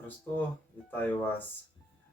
Христу! Вітаю вас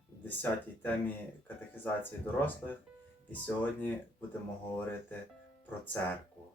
в 10-й темі катехізації дорослих. І сьогодні будемо говорити про церкву.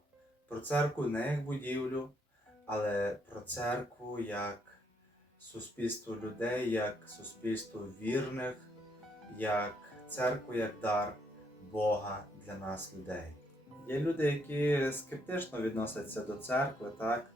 Про церкву не як будівлю, але про церкву як суспільство людей, як суспільство вірних, як церкву як дар Бога для нас, людей. Є люди, які скептично відносяться до церкви, так?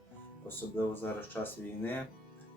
особливо зараз час війни.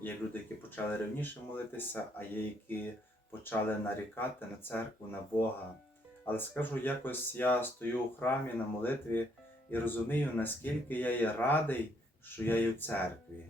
Є люди, які почали раніше молитися, а є, які почали нарікати на церкву, на Бога. Але скажу, якось я стою у храмі на молитві і розумію, наскільки я є радий, що я є в церкві,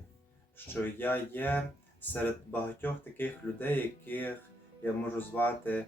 що я є серед багатьох таких людей, яких я можу звати,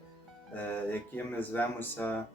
е, які ми звемося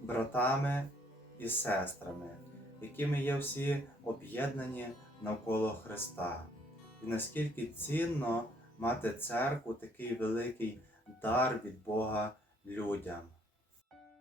братами і сестрами, які ми є всі об'єднані навколо Христа. І наскільки цінно мати церкву, такий великий дар від Бога людям.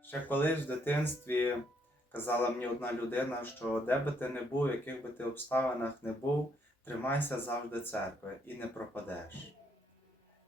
Ще колись в дитинстві казала мені одна людина, що де би ти не був, в яких би ти обставинах не був, тримайся завжди церкви і не пропадеш.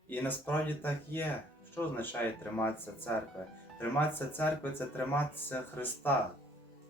І насправді так є. Що означає триматися церкви? Триматися церкви це триматися Христа,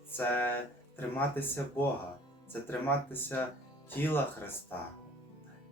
це триматися Бога, це триматися тіла Христа.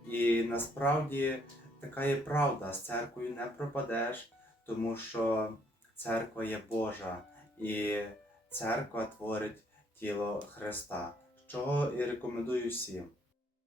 І насправді така є правда, з церквою не пропадеш, тому що церква є Божа і церква творить тіло Христа, що і рекомендую всім.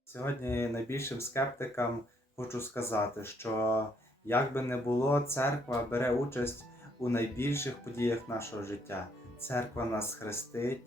Сьогодні найбільшим скептикам хочу сказати, що як би не було, церква бере участь у найбільших подіях нашого життя. Церква нас хрестить,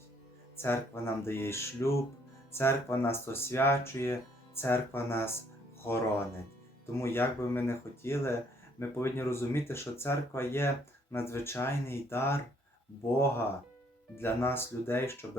церква нам дає шлюб, церква нас освячує, церква нас хоронить. Тому, як би ми не хотіли, ми повинні розуміти, що церква є надзвичайний дар Бога для нас, людей, щоб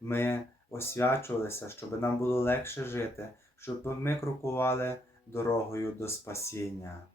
ми освячувалися, щоб нам було легше жити, щоб ми крокували дорогою до спасіння.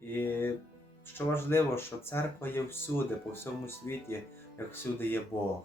І що важливо, що церква є всюди, по всьому світі, як всюди є Бог.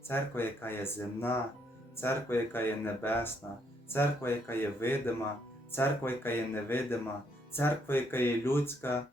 Церква, яка є земна, церква, яка є небесна, церква, яка є видима, церква, яка є невидима, церква, яка є людська,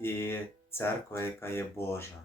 і церква, яка є Божа.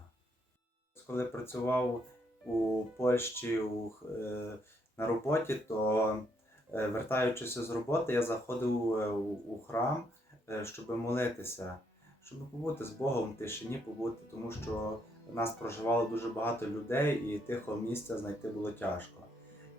Коли працював у Польщі у, е, на роботі, то е, вертаючись з роботи, я заходив е, у, у храм, е, щоб молитися, щоб побути з Богом в тишині, побути, тому що нас проживало дуже багато людей, і тихого місця знайти було тяжко.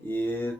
І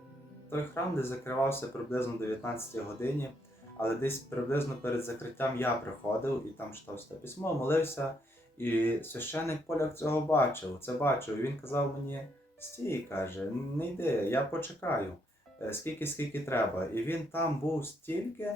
той храм десь закривався приблизно о 19 годині, але десь приблизно перед закриттям я приходив і там читав це письмо, молився. І священник поляк цього бачив, це бачив. І він казав мені: стій, каже, не йди, я почекаю, е, скільки, скільки треба. І він там був стільки,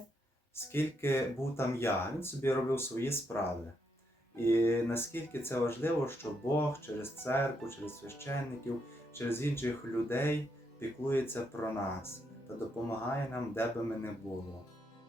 скільки був там я. Він собі робив свої справи. І наскільки це важливо, що Бог через церкву, через священників, через інших людей піклується про нас та допомагає нам, де би ми не було.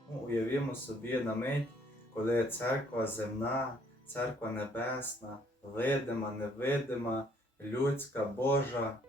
Ну, уявімо собі на мить, коли церква земна, церква небесна, видима, невидима, людська, Божа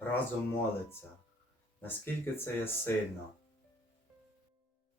разом молиться. Наскільки це є сильно.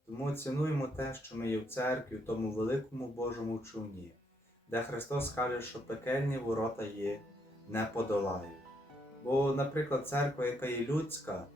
Тому цінуємо те, що ми є в церкві, в тому великому Божому човні, де Христос каже, що пекельні ворота є не подолають. Бо, наприклад, церква, яка є людська,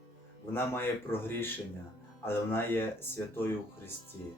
вона має прогрішення, але вона є святою у Христі.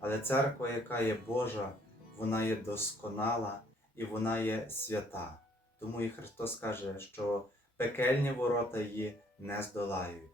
Але церква, яка є Божа, вона є досконала і вона є свята. Тому і Христос каже, що пекельні ворота її не здолають.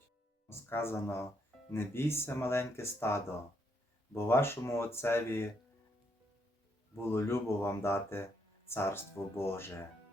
Сказано: не бійся, маленьке стадо, бо вашому Отцеві було любо вам дати Царство Боже.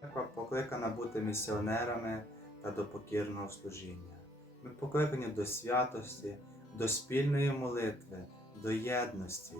Церква покликана бути місіонерами та до покірного служіння. Ми покликані до святості, до спільної молитви, до єдності,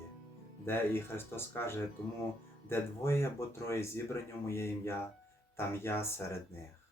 де і Христос каже, тому де двоє або троє зібрані моє ім'я, там я серед них.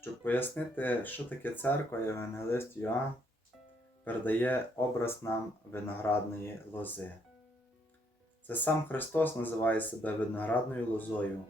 Щоб пояснити, що таке церква, Євангелист Йоанн передає образ нам виноградної лози. Це сам Христос називає себе виноградною лозою,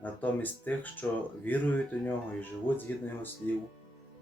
натомість тих, що вірують у нього і живуть згідно його слів,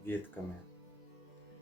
вітками.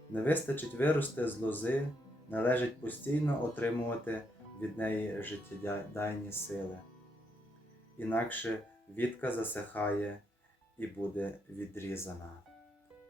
Не вистачить вирости з лози, належить постійно отримувати від неї життєдайні сили. Інакше вітка засихає і буде відрізана.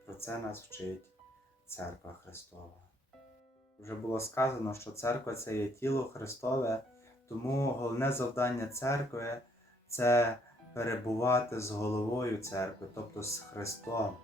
Про це нас вчить Церква Христова. Вже було сказано, що церква це є тіло Христове, тому головне завдання церкви це перебувати з головою церкви, тобто з Христом,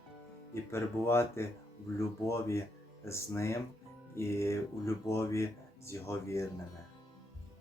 і перебувати в любові з Ним і у любові з Його вірними.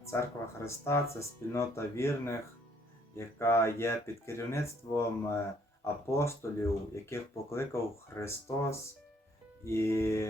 Церква Христа це спільнота вірних, яка є під керівництвом е, апостолів, яких покликав Христос. І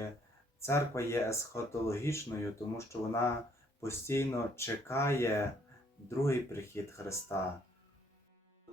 церква є есхатологічною, тому що вона постійно чекає другий прихід Христа.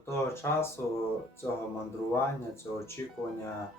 Того часу цього мандрування, цього очікування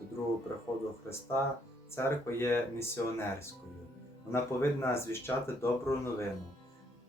до другого приходу Христа, церква є місіонерською. Вона повинна звіщати добру новину,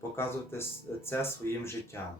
показувати це своїм життям.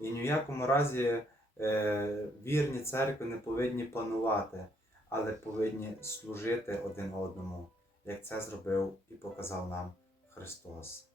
І ні в якому разі е, вірні церкви не повинні панувати, але повинні служити один одному, як це зробив і показав нам Христос.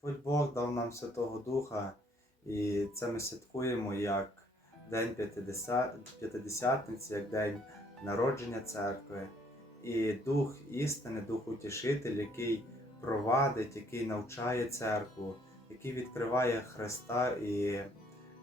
Господь Бог дав нам Святого Духа, і це ми святкуємо як День П'ятидесят- П'ятидесятниці, як День народження церкви. І Дух істини, Дух Утішитель, який провадить, який навчає церкву, який відкриває Христа і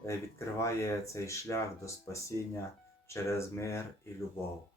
е, відкриває цей шлях до спасіння через мир і любов.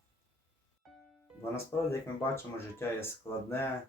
Бо насправді, як ми бачимо, життя є складне,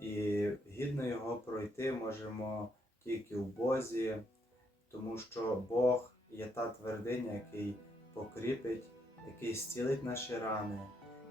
і гідно його пройти можемо тільки в Бозі, тому що Бог є та твердиня, який покріпить, який зцілить наші рани,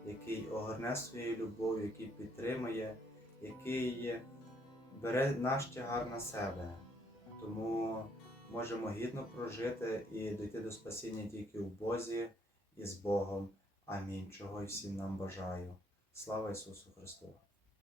який огорне своєю любов'ю, який підтримує, який бере наш тягар на себе. Тому можемо гідно прожити і дійти до спасіння тільки в Бозі і з Богом. Амінь. Чого і всім нам бажаю. Слава Ісусу Христу!